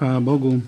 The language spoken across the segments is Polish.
Chwała Bogu.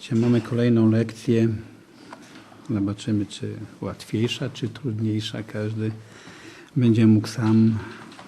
Dzisiaj mamy kolejną lekcję. Zobaczymy, czy łatwiejsza, czy trudniejsza. Każdy będzie mógł sam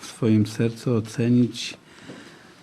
w swoim sercu ocenić,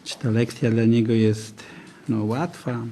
czy ta lekcja dla niego jest no, łatwa,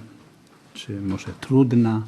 czy może trudna.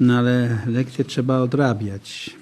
No ale lekcję trzeba odrabiać.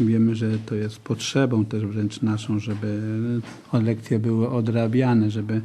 Wiemy, że to jest potrzebą też wręcz naszą, żeby lekcje były odrabiane, żeby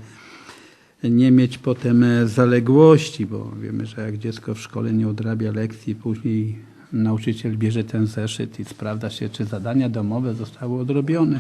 nie mieć potem zaległości, bo wiemy, że jak dziecko w szkole nie odrabia lekcji, później nauczyciel bierze ten zeszyt i sprawdza się, czy zadania domowe zostały odrobione.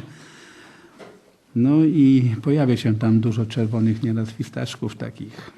No i pojawia się tam dużo czerwonych nieraz fistaszków takich,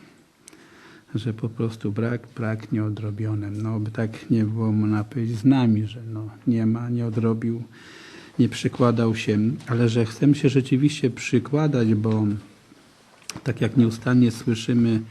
że po prostu brak, brak nieodrobione. No by tak nie było, można powiedzieć, z nami, że no, nie ma, nie odrobił, nie przykładał się, ale że chcemy się rzeczywiście przykładać, bo tak jak nieustannie słyszymy,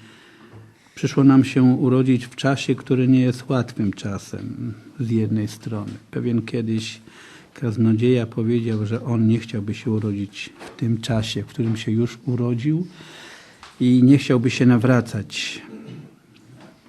przyszło nam się urodzić w czasie, który nie jest łatwym czasem z jednej strony. Pewien kiedyś kaznodzieja powiedział, że on nie chciałby się urodzić w tym czasie, w którym się już urodził i nie chciałby się nawracać.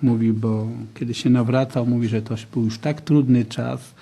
Mówi, bo kiedy się nawracał, mówi, że to był już tak trudny czas,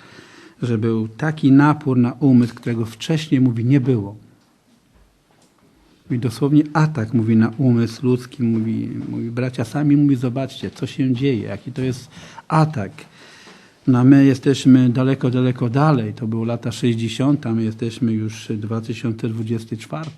że był taki napór na umysł, którego wcześniej, mówi, nie było. Mówi dosłownie atak, mówi na umysł ludzki, mówi, mówi bracia sami, mówi zobaczcie, co się dzieje, jaki to jest atak. No my jesteśmy daleko, daleko dalej, to były lata 60., a my jesteśmy już 2024.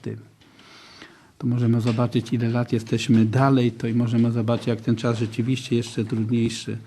To możemy zobaczyć, ile lat jesteśmy dalej, to i możemy zobaczyć, jak ten czas rzeczywiście jeszcze trudniejszy.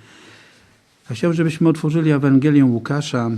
A chciałbym, żebyśmy otworzyli Ewangelię Łukasza,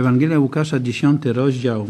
Ewangelia Łukasza, 10 rozdział.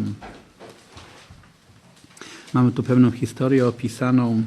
Mamy tu pewną historię opisaną.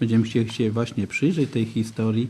Będziemy się chcieli właśnie przyjrzeć tej historii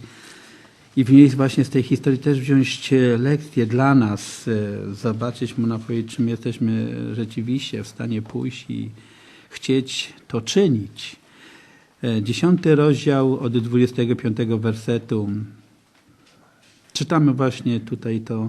i w niej właśnie z tej historii też wziąć lekcję dla nas, zobaczyć, można powiedzieć, czym jesteśmy rzeczywiście w stanie pójść i chcieć to czynić. Dziesiąty rozdział od 25 wersetu. Czytamy właśnie tutaj to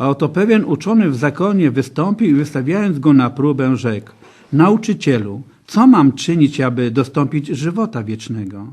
a oto pewien uczony w zakonie wystąpił i wystawiając go na próbę rzekł, nauczycielu, co mam czynić, aby dostąpić żywota wiecznego?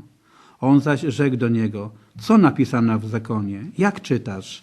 On zaś rzekł do niego, co napisano w zakonie? Jak czytasz?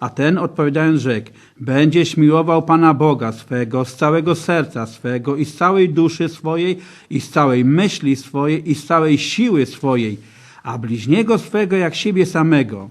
A ten odpowiadając rzekł, będziesz miłował Pana Boga swego z całego serca swego i z całej duszy swojej i z całej myśli swojej i z całej siły swojej, a bliźniego swego jak siebie samego.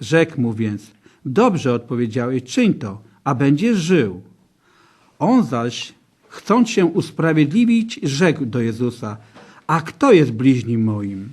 Rzekł mu więc, Dobrze odpowiedziałeś, czyń to, a będziesz żył. On zaś, chcąc się usprawiedliwić, rzekł do Jezusa, a kto jest bliźnim moim?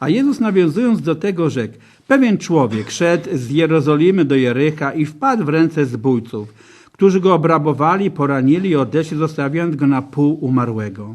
A Jezus nawiązując do tego rzekł, pewien człowiek szedł z Jerozolimy do Jerycha i wpadł w ręce zbójców, którzy go obrabowali, poranili i odeszli, zostawiając go na pół umarłego.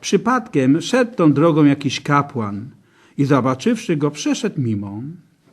Przypadkiem szedł tą drogą jakiś kapłan i zobaczywszy go, przeszedł mimo.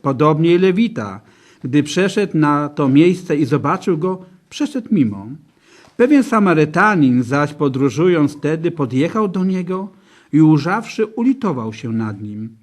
Podobnie i Lewita, gdy przeszedł na to miejsce i zobaczył go, przeszedł mimo. Pewien Samarytanin zaś podróżując wtedy podjechał do niego i ujrzawszy ulitował się nad nim.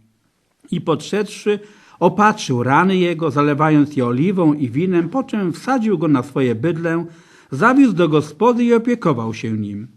I podszedłszy opatrzył rany jego, zalewając je oliwą i winem, po czym wsadził go na swoje bydlę, zawiózł do gospody i opiekował się nim.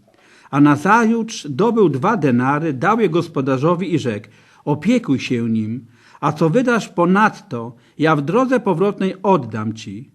A nazajutrz dobył dwa denary, dał je gospodarzowi i rzekł, opiekuj się nim, a co wydasz ponadto, ja w drodze powrotnej oddam ci.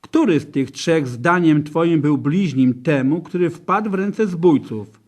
Który z tych trzech zdaniem twoim był bliźnim temu, który wpadł w ręce zbójców?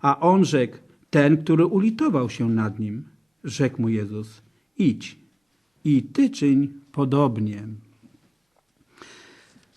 A on rzekł, ten, który ulitował się nad nim. Rzekł mu Jezus, idź i ty czyń podobnie.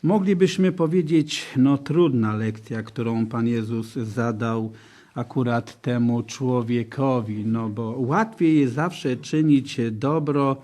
Moglibyśmy powiedzieć, no trudna lekcja, którą Pan Jezus zadał akurat temu człowiekowi, no bo łatwiej jest zawsze czynić dobro,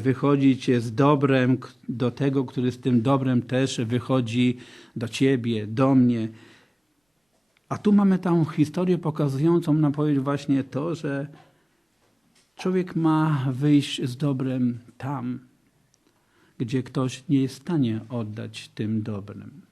wychodzić z dobrem do tego, który z tym dobrem też wychodzi do ciebie, do mnie. A tu mamy tą historię pokazującą nam powiedzieć właśnie to, że człowiek ma wyjść z dobrem tam, gdzie ktoś nie jest w stanie oddać tym dobrem.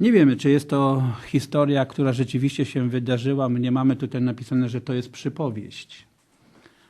Nie wiemy, czy jest to historia, która rzeczywiście się wydarzyła. My nie mamy tutaj napisane, że to jest przypowieść.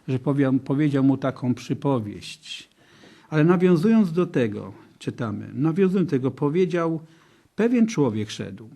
Że powiedział mu taką przypowieść. Ale nawiązując do tego, czytamy. Nawiązując do tego, powiedział, pewien człowiek szedł.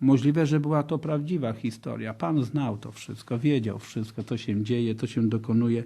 Możliwe, że była to prawdziwa historia. Pan znał to wszystko, wiedział wszystko, co się dzieje, co się dokonuje.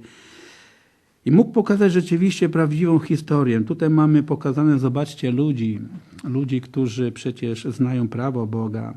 I mógł pokazać rzeczywiście prawdziwą historię. Tutaj mamy pokazane, zobaczcie, ludzi, ludzi, którzy przecież znają prawo Boga,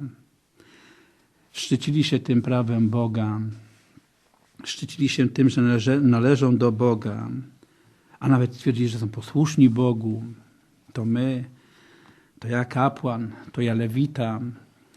szczycili się tym prawem Boga, szczycili się tym, że należą do Boga, a nawet twierdzili, że są posłuszni Bogu. To my, to ja kapłan, to ja lewita.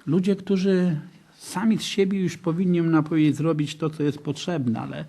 Ludzie, którzy sami z siebie już powinni nam powiedzieć, zrobić to, co jest potrzebne, ale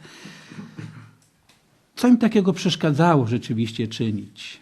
co im takiego przeszkadzało rzeczywiście czynić?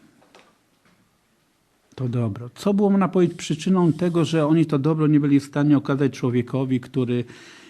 To dobro. Co było powiedzieć przyczyną tego, że oni to dobro nie byli w stanie okazać człowiekowi, który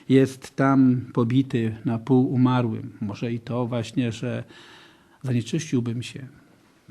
jest tam pobity na pół umarłym? Może i to właśnie, że zanieczyściłbym się.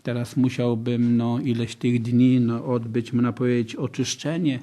Teraz musiałbym no, ileś tych dni no, odbyć, można powiedzieć, oczyszczenie,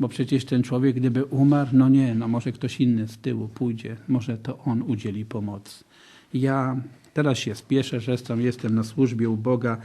bo przecież ten człowiek, gdyby umarł, no nie, no może ktoś inny z tyłu pójdzie, może to on udzieli pomocy. Ja teraz się spieszę, że jestem, na służbie u Boga,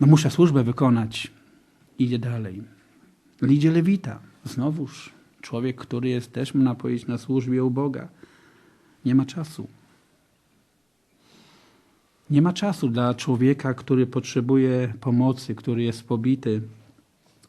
no muszę służbę wykonać. Idzie dalej. Idzie Lewita. Znowuż człowiek, który jest też, można powiedzieć, na służbie u Boga. Nie ma czasu. Nie ma czasu dla człowieka, który potrzebuje pomocy, który jest pobity,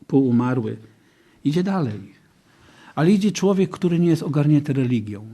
półumarły. Idzie dalej. Ale idzie człowiek, który nie jest ogarnięty religią.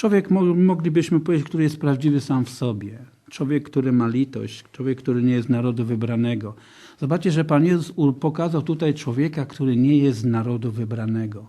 Człowiek, moglibyśmy powiedzieć, który jest prawdziwy sam w sobie. Człowiek, który ma litość, człowiek, który nie jest narodu wybranego. Zobaczcie, że Pan Jezus pokazał tutaj człowieka, który nie jest narodu wybranego.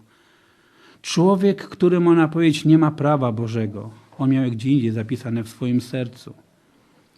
Człowiek, który, można powiedzieć, nie ma prawa Bożego. On miał gdzie indziej zapisane w swoim sercu.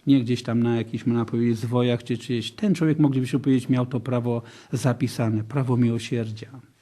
Nie gdzieś tam na jakichś, można powiedzieć, zwojach czy czyjeś. Ten człowiek, moglibyśmy powiedzieć, miał to prawo zapisane, prawo miłosierdzia.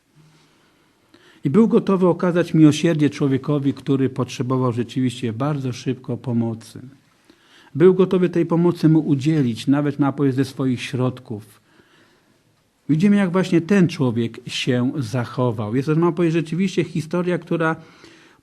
I był gotowy okazać miłosierdzie człowiekowi, który potrzebował rzeczywiście bardzo szybko pomocy. Był gotowy tej pomocy mu udzielić, nawet na powiedz ze swoich środków. Widzimy, jak właśnie ten człowiek się zachował. Jest to, można powiedzieć, rzeczywiście historia, która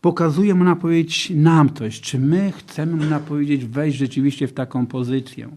pokazuje, można powiedzieć, nam coś. Czy my chcemy, można powiedzieć, wejść rzeczywiście w taką pozycję?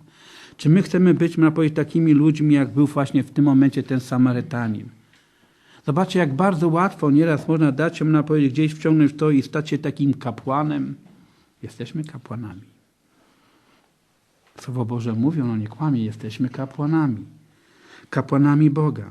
Czy my chcemy być, można powiedzieć, takimi ludźmi, jak był właśnie w tym momencie ten Samarytanin? Zobaczcie, jak bardzo łatwo nieraz można dać się, można powiedzieć, gdzieś wciągnąć w to i stać się takim kapłanem. Jesteśmy kapłanami. Słowo Boże mówią, no nie kłamie, jesteśmy kapłanami. Kapłanami Boga.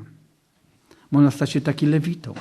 Można stać się taki lewitą.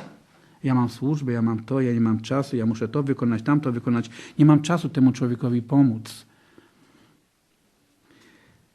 Ja mam służbę, ja mam to, ja nie mam czasu, ja muszę to wykonać, tamto wykonać. Nie mam czasu temu człowiekowi pomóc.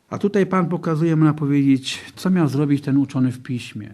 A tutaj Pan pokazuje, można powiedzieć, co miał zrobić ten uczony w piśmie.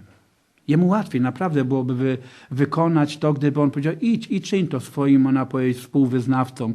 Jemu łatwiej naprawdę byłoby wy, wykonać to, gdyby on powiedział, idź i czyń to swoim, ona powiedzieć, współwyznawcom,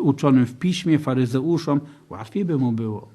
uczonym w piśmie, faryzeuszom. Łatwiej by mu było.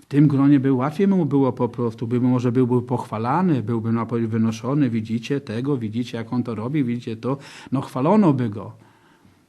W tym gronie by łatwiej mu było po prostu, by może byłby pochwalany, byłby na powiedzieć, wynoszony, widzicie tego, widzicie jak on to robi, widzicie to, no chwalono by go.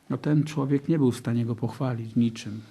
No ten człowiek nie był w stanie go pochwalić niczym.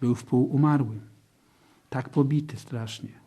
Był wpół umarły. Tak pobity strasznie.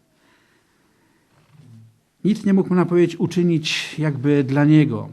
Nic nie mógł, można powiedzieć, uczynić jakby dla niego.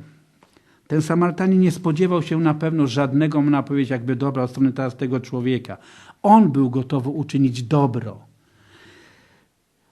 Ten Samarytanin nie spodziewał się na pewno żadnego, można powiedzieć, jakby dobra od strony teraz tego człowieka. On był gotowy uczynić dobro.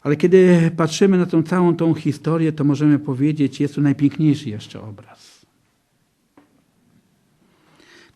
Ale kiedy patrzymy na tą całą tą historię, to możemy powiedzieć, jest to najpiękniejszy jeszcze obraz.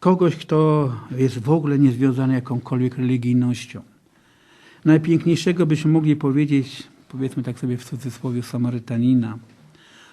Kogoś, kto jest w ogóle niezwiązany jakąkolwiek religijnością. Najpiękniejszego byśmy mogli powiedzieć, powiedzmy tak sobie w cudzysłowie, Samarytanina,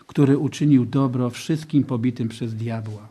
który uczynił dobro wszystkim pobitym przez diabła.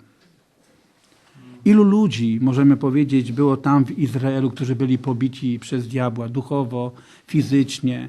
Ilu ludzi, możemy powiedzieć, było tam w Izraelu, którzy byli pobici przez diabła duchowo, fizycznie,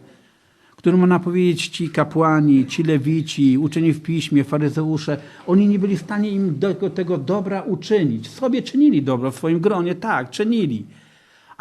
którym można powiedzieć ci kapłani, ci lewici, uczeni w piśmie, faryzeusze, oni nie byli w stanie im tego, tego dobra uczynić. Sobie czynili dobro w swoim gronie, tak, czynili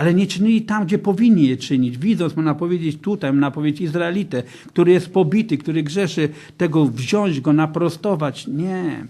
ale nie czynili tam, gdzie powinni je czynić. Widząc, można powiedzieć tutaj, można powiedzieć Izraelitę, który jest pobity, który grzeszy, tego wziąć go, naprostować. Nie.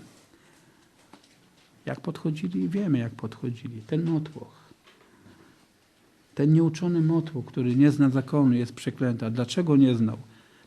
Jak podchodzili, wiemy jak podchodzili. Ten motłoch. Ten nieuczony motłoch, który nie zna zakonu, jest przeklęty. A dlaczego nie znał?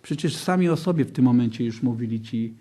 Przecież sami o sobie w tym momencie już mówili ci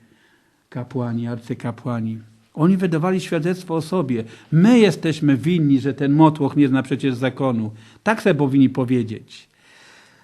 kapłani, arcykapłani. Oni wydawali świadectwo o sobie. My jesteśmy winni, że ten motłoch nie zna przecież zakonu. Tak sobie powinni powiedzieć.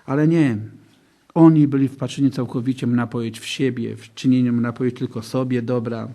Ale nie. Oni byli wpatrzeni całkowicie napoić w siebie, w czynieniu napoić tylko sobie dobra.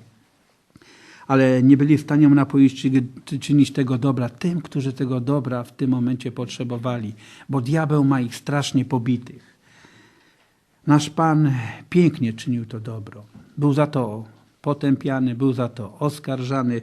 Ale nie byli w stanie napoić, czy- czynić tego dobra tym, którzy tego dobra w tym momencie potrzebowali. Bo diabeł ma ich strasznie pobitych. Nasz Pan pięknie czynił to dobro. Był za to potępiany, był za to oskarżany,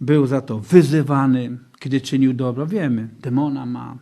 był za to wyzywany, kiedy czynił dobro. Wiemy, demona ma,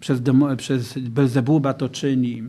przez, demo, przez Belzebuba to czyni.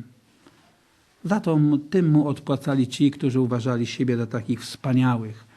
Za to tym mu odpłacali ci, którzy uważali siebie za takich wspaniałych.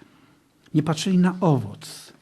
Nie patrzyli na owoc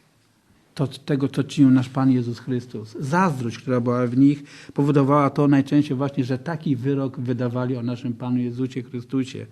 to, tego, co czynił nasz Pan Jezus Chrystus. Zazdrość, która była w nich, powodowała to najczęściej właśnie, że taki wyrok wydawali o naszym Panu Jezusie Chrystusie.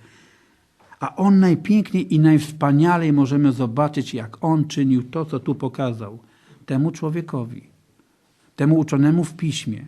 A On najpiękniej i najwspanialej możemy zobaczyć, jak On czynił to, co tu pokazał temu człowiekowi, temu uczonemu w piśmie.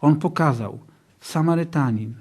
On pokazał, Samarytanin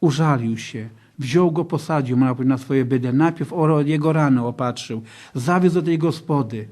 użalił się, wziął go, posadził na- swoje bydle. Najpierw jego rano opatrzył, zawiózł do tej gospody.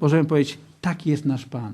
Możemy powiedzieć, taki jest nasz Pan.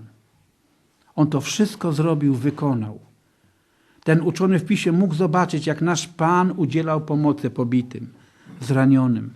On to wszystko zrobił, wykonał. Ten uczony w pisie mógł zobaczyć, jak nasz Pan udzielał pomocy pobitym, zranionym.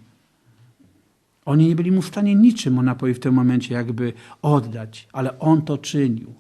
Oni nie byli mu w stanie niczym mu napoi w tym momencie jakby oddać, ale on to czynił.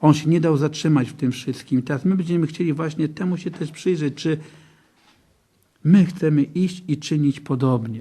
On się nie dał zatrzymać w tym wszystkim. Teraz my będziemy chcieli właśnie temu się też przyjrzeć, czy my chcemy iść i czynić podobnie.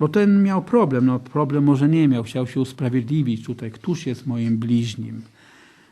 Bo ten miał problem, no problem może nie miał, chciał się usprawiedliwić tutaj, któż jest moim bliźnim.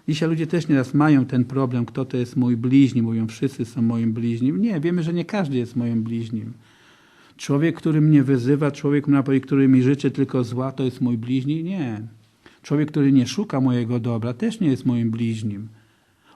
Dzisiaj ludzie też nieraz mają ten problem, kto to jest mój bliźni, mówią wszyscy są moim bliźnim. Nie, wiemy, że nie każdy jest moim bliźnim. Człowiek, który mnie wyzywa, człowiek, który mi życzy tylko zła, to jest mój bliźni? Nie. Człowiek, który nie szuka mojego dobra, też nie jest moim bliźnim.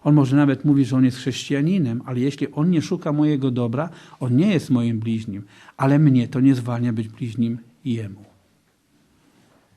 On może nawet mówi, że on jest chrześcijaninem, ale jeśli on nie szuka mojego dobra, on nie jest moim bliźnim. Ale mnie to nie zwalnia być bliźnim jemu.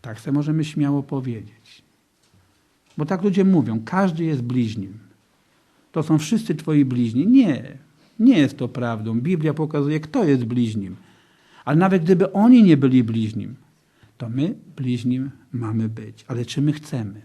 Tak sobie możemy śmiało powiedzieć. Bo tak ludzie mówią, każdy jest bliźnim. To są wszyscy twoi bliźni. Nie, nie jest to prawdą. Biblia pokazuje, kto jest bliźnim. Ale nawet gdyby oni nie byli bliźnim, to my bliźnim mamy być. Ale czy my chcemy?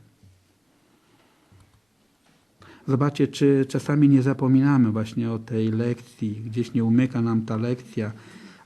Zobaczcie, czy czasami nie zapominamy właśnie o tej lekcji, gdzieś nie umyka nam ta lekcja,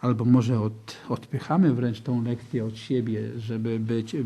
albo może od, odpychamy wręcz tą lekcję od siebie, żeby być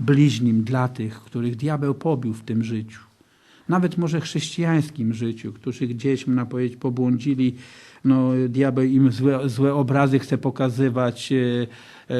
bliźnim dla tych, których diabeł pobił w tym życiu. Nawet może chrześcijańskim życiu, którzy gdzieś, można powiedzieć, pobłądzili, no, diabeł im złe, złe obrazy chce pokazywać, e, e,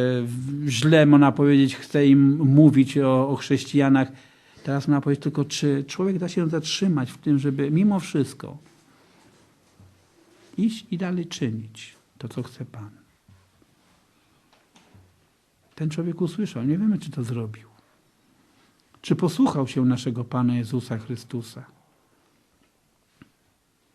źle, można powiedzieć, chce im mówić o, o chrześcijanach. Teraz można powiedzieć tylko, czy człowiek da się zatrzymać w tym, żeby mimo wszystko iść i dalej czynić to, co chce Pan. Ten człowiek usłyszał, nie wiemy, czy to zrobił. Czy posłuchał się naszego Pana Jezusa Chrystusa?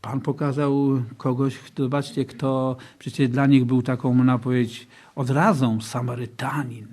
Pan pokazał kogoś, zobaczcie, kto przecież dla nich był taką, można powiedzieć, odrazą, Samarytanin.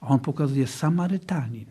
On pokazuje Samarytanin.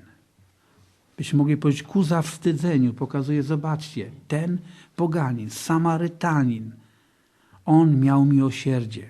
Byśmy mogli powiedzieć ku zawstydzeniu, pokazuje, zobaczcie, ten poganin, Samarytanin, on miał miłosierdzie,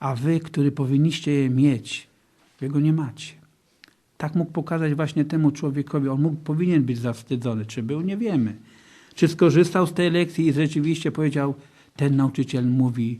a wy, który powinniście je mieć, wy go nie macie. Tak mógł pokazać właśnie temu człowiekowi. On mógł, powinien być zawstydzony. Czy był? Nie wiemy. Czy skorzystał z tej lekcji i rzeczywiście powiedział, ten nauczyciel mówi,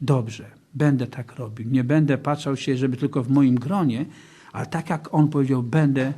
dobrze, będę tak robił. Nie będę patrzał się, żeby tylko w moim gronie, ale tak jak on powiedział, będę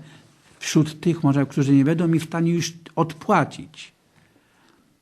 wśród tych może, którzy nie będą mi w stanie już odpłacić.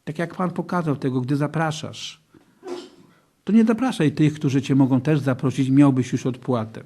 Tak jak Pan pokazał tego, gdy zapraszasz, to nie zapraszaj tych, którzy Cię mogą też zaprosić, miałbyś już odpłatę.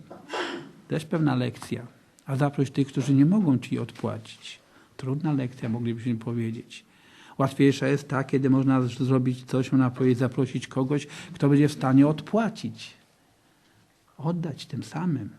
Też pewna lekcja. A zaproś tych, którzy nie mogą Ci odpłacić. Trudna lekcja, moglibyśmy powiedzieć. Łatwiejsza jest ta, kiedy można zrobić coś, można powiedzieć, zaprosić kogoś, kto będzie w stanie odpłacić. Oddać tym samym.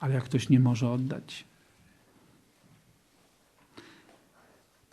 Ale jak ktoś nie może oddać,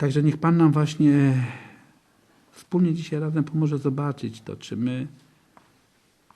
Także niech Pan nam właśnie wspólnie dzisiaj razem pomoże zobaczyć to, czy my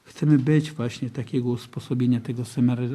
chcemy być właśnie takiego usposobienia tego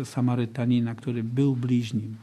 Samarytanina, który był bliźnim,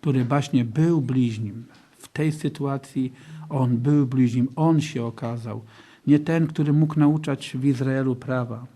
który właśnie był bliźnim. W tej sytuacji on był bliźnim, on się okazał Nie ten, który mógł nauczać w Izraelu prawa,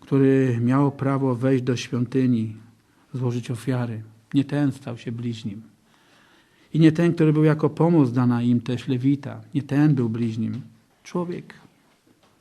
który miał prawo wejść do świątyni, złożyć ofiary. Nie ten stał się bliźnim. I nie ten, który był jako pomoc dana im też Lewita. Nie ten był bliźnim. Człowiek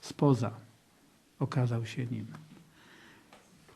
spoza okazał się nim.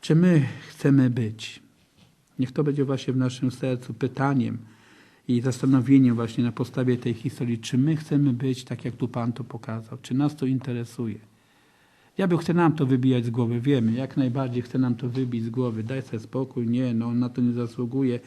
Czy my chcemy być? Niech to będzie właśnie w naszym sercu pytaniem i zastanowieniem właśnie na podstawie tej historii, czy my chcemy być tak, jak tu Pan to pokazał, czy nas to interesuje. Diabeł chce nam to wybijać z głowy, wiemy, jak najbardziej chce nam to wybić z głowy. Daj sobie spokój, nie, no on na to nie zasługuje.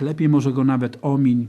Lepiej może go nawet omiń.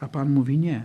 A Pan mówi nie.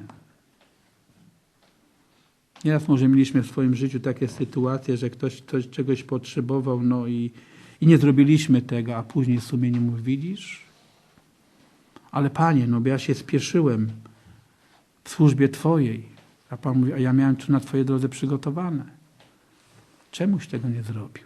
Nieraz może mieliśmy w swoim życiu takie sytuacje, że ktoś coś, czegoś potrzebował, no i, i nie zrobiliśmy tego, a później sumienie mówi, widzisz? Ale Panie, no bo ja się spieszyłem w służbie Twojej. A Pan mówi, a ja miałem tu na Twojej drodze przygotowane. Czemuś tego nie zrobił?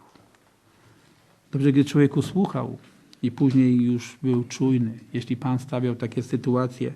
Dobrze, gdy człowiek usłuchał i później już był czujny, jeśli Pan stawiał takie sytuacje,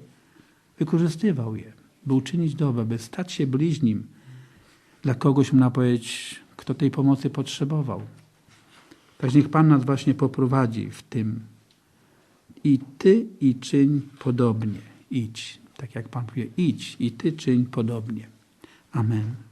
wykorzystywał je, by uczynić dobre, by stać się bliźnim dla kogoś, można powiedzieć, kto tej pomocy potrzebował. Tak niech Pan nas właśnie poprowadzi w tym. I Ty i czyń podobnie. Idź. Tak jak Pan powie, idź i Ty czyń podobnie. Amen.